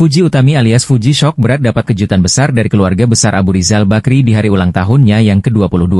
Fuji Utami alias Fuji Shock berat dapat kejutan besar dari keluarga besar Abu Rizal Bakri di hari ulang tahunnya yang ke-22.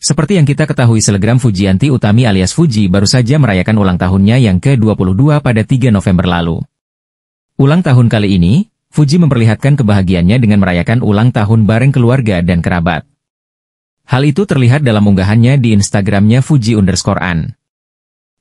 Seperti yang kita ketahui selegram Fujianti Utami alias Fuji baru saja merayakan ulang tahunnya yang ke-22 pada 3 November lalu. Ulang tahun kali ini, Fuji memperlihatkan kebahagiaannya dengan merayakan ulang tahun bareng keluarga dan kerabat. Hal itu terlihat dalam unggahannya di Instagramnya Fuji underscore an.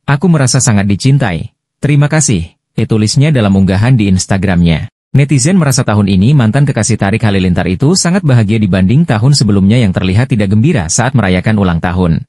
Aku merasa sangat dicintai. Terima kasih, tulisnya dalam unggahan di Instagramnya. Netizen merasa tahun ini mantan kekasih Tarik Halilintar itu sangat bahagia dibanding tahun sebelumnya yang terlihat tidak gembira saat merayakan ulang tahun.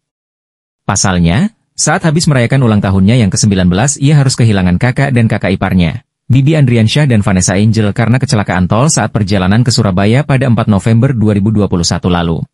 Pasalnya, saat habis merayakan ulang tahunnya yang ke-19 ia harus kehilangan kakak dan kakak iparnya. Bibi Andriansyah dan Vanessa Angel karena kecelakaan tol saat perjalanan ke Surabaya pada 4 November 2021 lalu.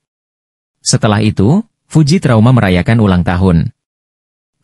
Setelah itu, Fuji trauma merayakan ulang tahun.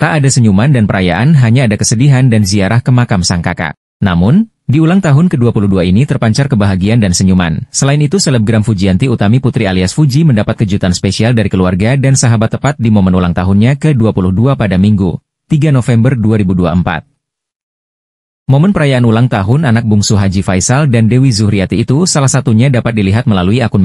Tak ada senyuman dan perayaan hanya ada kesedihan dan ziarah ke makam sang kakak. Namun, di ulang tahun ke-22 ini terpancar kebahagiaan dan senyuman. Selain itu selebgram Fujianti Utami Putri alias Fuji mendapat kejutan spesial dari keluarga dan sahabat tepat di momen ulang tahunnya ke-22 pada Minggu, 3 November 2024. Momen perayaan ulang tahun anak bungsu Haji Faisal dan Dewi Zuhriati itu salah satunya dapat dilihat melalui akun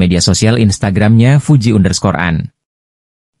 media sosial Instagramnya Fuji underscore an.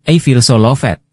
I feel so loved.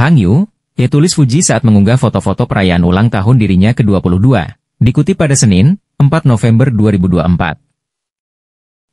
Tang Yu, ya tulis Fuji saat mengunggah foto-foto perayaan ulang tahun dirinya ke-22, dikutip pada Senin, 4 November 2024.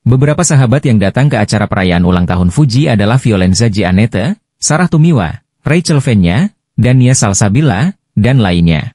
Beberapa sahabat yang datang ke acara perayaan ulang tahun Fuji adalah Violenza Gianete, Sarah Tumiwa, Rachel Fenya, Dania Salsabila, dan lainnya.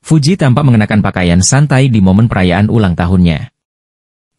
Fuji tampak mengenakan pakaian santai di momen perayaan ulang tahunnya.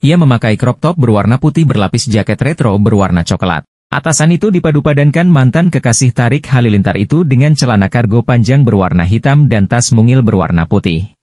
Ia memakai crop top berwarna putih berlapis jaket retro berwarna coklat. Atasan itu dipadu-padankan mantan kekasih Tarik Halilintar itu dengan celana kargo panjang berwarna hitam dan tas mungil berwarna putih.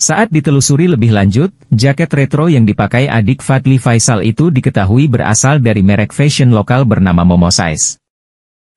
Saat ditelusuri lebih lanjut, jaket retro yang dipakai adik Fadli Faisal itu diketahui berasal dari merek fashion lokal bernama Momo Size.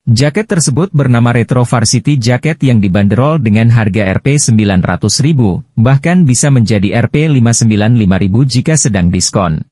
Jaket tersebut bernama Retro Varsity Jacket yang dibanderol dengan harga Rp 900.000, bahkan bisa menjadi Rp 595.000 jika sedang diskon.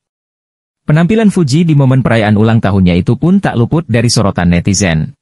Penampilan Fuji di momen perayaan ulang tahunnya itu pun tak luput dari sorotan netizen.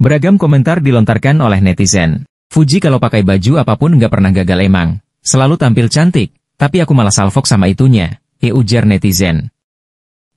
Beragam komentar dilontarkan oleh netizen. Fuji kalau pakai baju apa pun nggak pernah gagal emang. Selalu tampil cantik, tapi aku malah salfok sama itunya, e ujar netizen.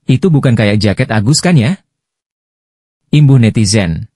Itu bukan kayak jaket Agus kan ya? Imbuh netizen.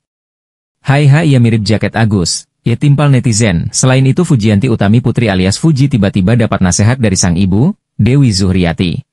Hai hai ia mirip jaket Agus, ya timpal netizen. Selain itu Fujianti Utami Putri alias Fuji tiba-tiba dapat nasihat dari sang ibu, Dewi Zuhriati.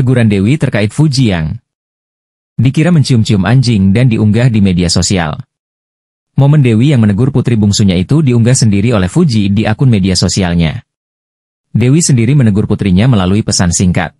Teguran Dewi terkait Fuji yang dikira mencium-cium anjing dan diunggah di media sosial. Momen Dewi yang menegur putri bungsunya itu diunggah sendiri oleh Fuji di akun media sosialnya. Dewi sendiri menegur putrinya melalui pesan singkat.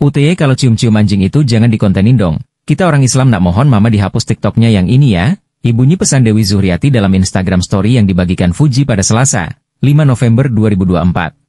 UTE kalau cium-cium anjing itu jangan dikontenin dong, kita orang Islam nak mohon mama dihapus TikToknya yang ini ya. Ibunyi pesan Dewi Zuhriati dalam Instagram story yang dibagikan Fuji pada Selasa, 5 November 2024.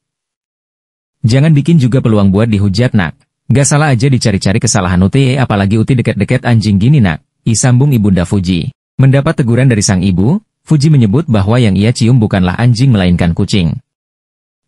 Jangan bikin juga peluang buat dihujat nak. Gak salah aja dicari-cari kesalahan UTE apalagi Uti deket-deket anjing gini nak. Isambung ibunda Fuji. Mendapat teguran dari sang ibu, Fuji menyebut bahwa yang ia cium bukanlah anjing melainkan kucing.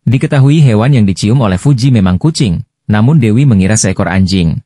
Diketahui hewan yang dicium oleh Fuji memang kucing, namun Dewi mengira seekor anjing.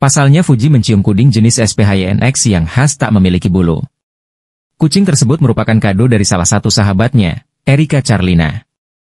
Pasalnya Fuji mencium kuding jenis SPHYNX yang khas tak memiliki bulu. Kucing tersebut merupakan kado dari salah satu sahabatnya, Erika Charlina.